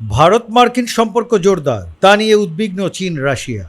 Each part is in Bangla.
ভারত মার্কিন সম্পর্ক জোরদার, তা নিয়ে উদ্বিগ্ন চীন, রাশিয়া।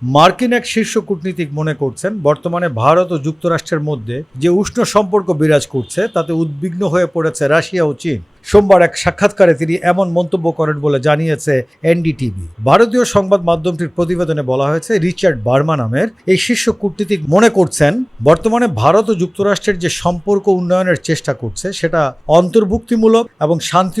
মার্কিন এক শীর্ষ কূটনীতিক মনে করছেন, বর্তমানে ভারত ও যুক্তরাষ্ট্রের মধ্যে যে উষ্ণ সম্পর্ক বিরাজ করছে, তাতে উদ্বিগ্ন হয়ে পড়েছে রাশিয়া ও চীন। সোমবার এক সাক্ষাৎকারে তিনি এমন মন্তব্য করেন বলে জানিয়েছে এনডিটিভি। ভারতীয় সংবাদ মাধ্যমটির প্রতিবেদনে বলা হয়েছে, রিচার্ড বার্মা নামের এই শীর্ষ কূটনীতিক মনে করছেন, বর্তমানে ভারত ও যুক্তরাষ্ট্রের যে সম্পর্ক উন্নয়নের চেষ্টা করছে, সেটা অন্তর্ভুক্তিমূলক এবং শান্তি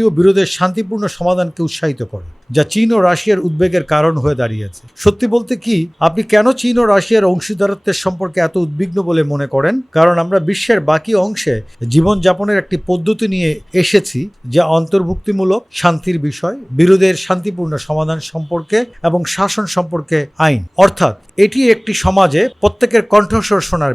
ও বিরোধের শান্তিপূর্ণ সমাধানকে উৎসাহিত করে, যা চীন ও রাশিয়ার উদ্বেগের কারণ হয়ে দাঁড়িয়েছে। সত্যি বলতে কি, আপনি কেন চীন ও রাশিয়ার অংশীদারত্বের সম্পর্কে এত উদ্বিগ্ন বলে মনে করেন? কারণ আমরা বিশ্বের বাকি অংশে জীবনযাপনের একটি পদ্ধতি নিয়ে এসেছি যা অন্তর্ভুক্তিমূলক, শান্তির বিষয়, বিরোধের শান্তিপূর্ণ সমাধান সম্পর্কে এবং শাসন সম্পর্কে আইন। অর্থাৎ, এটি একটি সমাজে প্রত্যেকের কণ্ঠস্বর শোনার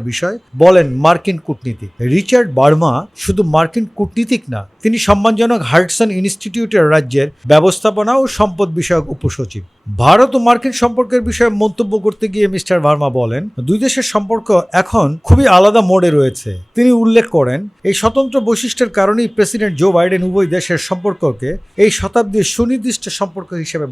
বিষয়, বলেন মার্কিন কূটনীতিক। রিচার্ড বার্মা শুধু মার্কিন কূটনীতিক না, তিনি সম্মানজনক হার্টসন ইনস্টিটিউটের রাজ্যের ব্যবস্থাপনা ও সম্পদ বিষয়ক উপসচিব। ভারত ও মার্কিন সম্পর্কের বিষয়ে মন্তব্য করতে গিয়ে মিস্টার ভার্মা বলেন, দুই দেশের সম্পর্ক এখন খুবই আলাদা মোড়ে রয়েছে। তিনি উল্লেখ করেন, এই স্বতন্ত্র বৈশিষ্ট্যের কারণেই প্রেসিডেন্ট জো বাইডেন উভয় দেশের সম্পর্ককে এই শতাব্দীর সুনির্দিষ্ট সম্পর্ক হিসেবে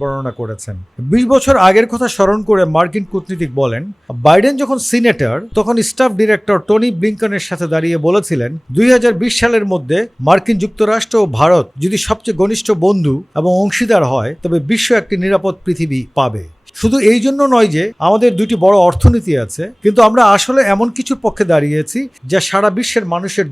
বর্ণনা করেছেন। বিশ বছর আগের কথা স্মরণ করে মার্কিন কূটনীতিক বলেন, বাইডেন যখন সিনেটর, তখন স্টাফ ডিরেক্টর টনি ব্লিংকনের সাথে দাঁড়িয়ে বলেছিলেন, দুই হাজার বিশ সালের মধ্যে মার্কিন যুক্তরাষ্ট্র ও ভারত যদি সবচেয়ে ঘনিষ্ঠ বন্ধু এবং অংশীদার হয়, তবে বিশ্ব একটি নিরাপদ পৃথিবী পাবে। শুধু এই জন্য নয় যে আমাদের দুটি বড় অর্থনীতি আছে, কিন্তু আমরা আসলে এমন কিছুর পক্ষে দাঁড়িয়েছি যা সারা বিশ্বের মানুষের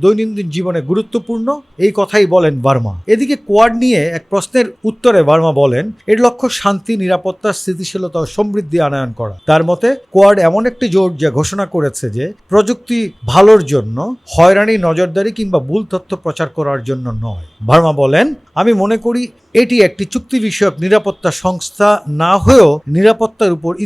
দৈনন্দিন জীবনে গুরুত্বপূর্ণ, এই কথাই বলেন বার্মা এদিকে কোয়াড নিয়ে এক প্রশ্নের উত্তরে বার্মা বলেন, এর লক্ষ্য শান্তি, নিরাপত্তা, স্থিতিশীলতা ও সমৃদ্ধি আনয়ন করা। তার মতে, কোয়াড এমন একটি জোট যা ঘোষণা করেছে যে প্রযুক্তি ভালোর জন্য হয়রানি নজরদারি কিংবা ভুল তথ্য প্রচার করার জন্য নয়। ভার্মা বলেন, আমি মনে করি এটি একটি চুক্তি বিষয়ক নিরাপত্তা সংস্থা না হয়েও নিরাপত্তার উপর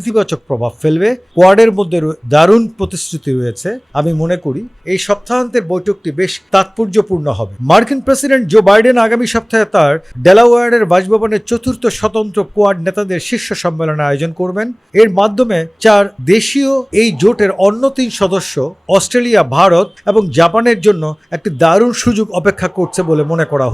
ইতিবাচক প্রভাব ফেলবে। কোয়াডের মধ্যে দারুণ প্রতিশ্রুতি রয়েছে। আমি মনে করি এই সপ্তাহান্তের বৈঠকটি বেশ তাৎপর্যপূর্ণ হবে। মার্কিন প্রেসিডেন্ট জো বাইডেন আগামী সপ্তাহে তার ডেলাওয়ারের বাসভবনের চতুর্থ স্বতন্ত্র কোয়াড নেতাদের শীর্ষ সম্মেলনে আয়োজন করবেন। এর মাধ্যমে চার দেশীয় এই জোটের অন্য তিন সদস্য, অস্ট্রেলিয়া, ভারত এবং জাপানের জন্য একটি দারুণ সুযোগ অপেক্ষা করছে বলে মনে করা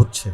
হচ্ছে।